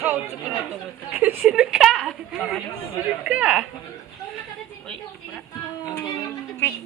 顔作ろうと思って死ぬか死ぬかははい。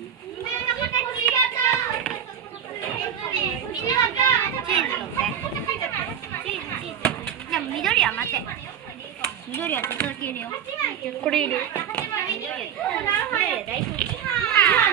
これい。る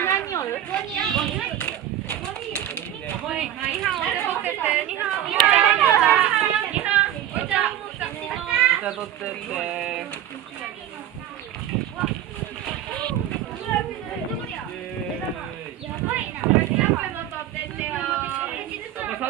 何おるお茶取ってって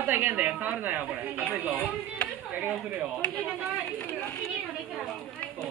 ったらいけんだよ触るなよこれ？熱いぞやけどするよそう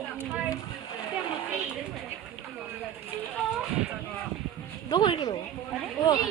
どこ行くの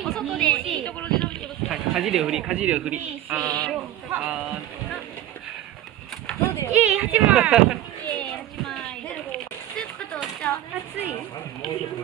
お外でいいところで飲みてくだかかじりを振りかじりを振り。あー。あいいいい八枚スープとお茶熱いー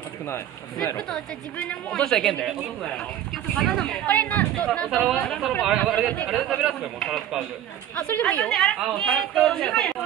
熱くない熱くないスープとお茶自分のも落としたらいけんだ？よ落とすなよバナナもこれなどなお皿はお皿もあれあれあれで食べらすよもう皿使わずあそれでもいいよあ皿使わずねこ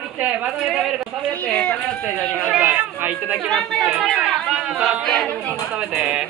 れってバナナ食べるか食べて食べやってじゃあ皆さんはいいただ？きますってお皿使わずに食べて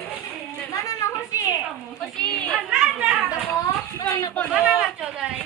バナナ欲しい欲しいバナナバナナちょうだ？い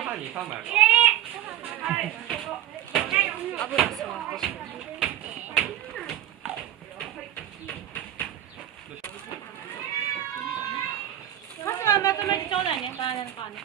何これ一班に三枚あるカスはまとめてちょう。だいねバナナの皮ね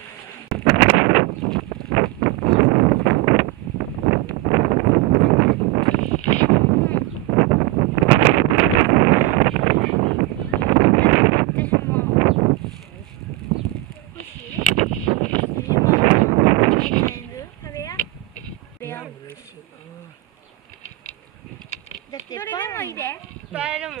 だってどれでもいいでどれでもこ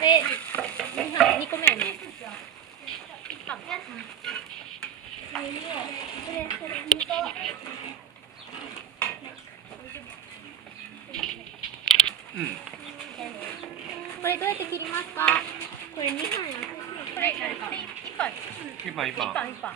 れ二個目やねこれこれ二個うんこれどうやって切りますか？これ二本やこれこれ一本一班一班一本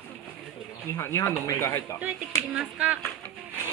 二班二班のもう一回入った。どうやって切りますか？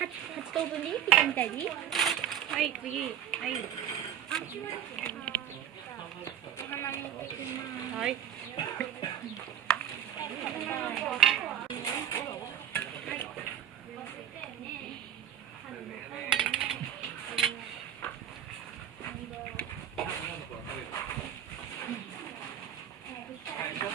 八八等分でいい？ピザみたいでいい？はい次。はい。お花見行きます。はい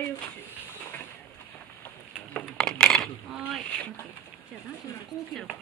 はいじゃあ何しようこう切るか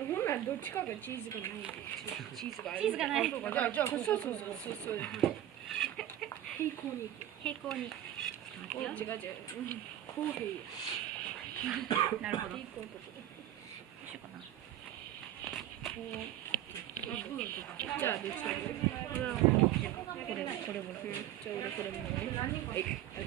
ほんならどっちかがチーズがないチーズがあるチーズがないじゃあじゃあそう。そうそうそうそう平行に平行に違う違う公平やなるほど平行のとこどうしようかなこうじゃあできたこれはこれこれも。らうじゃあ俺これもね。はいあり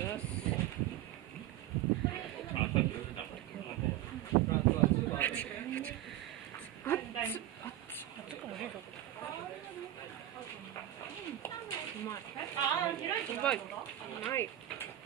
がとうございますうまいう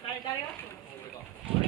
まいうま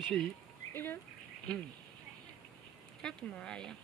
いしい？いる。うん。もらえるよ。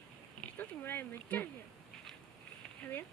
一つもらえるめっちゃあるよ。食べよ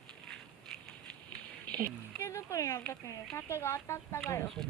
手作りの時に酒が当たったがよ。じ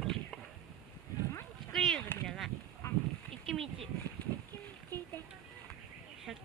ゃない。道聞いてさっき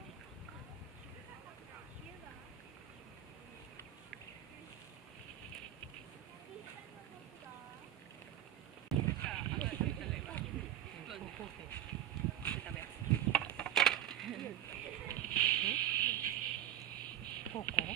こうこう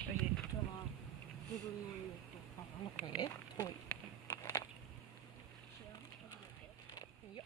あ、あの子？ね遠いいや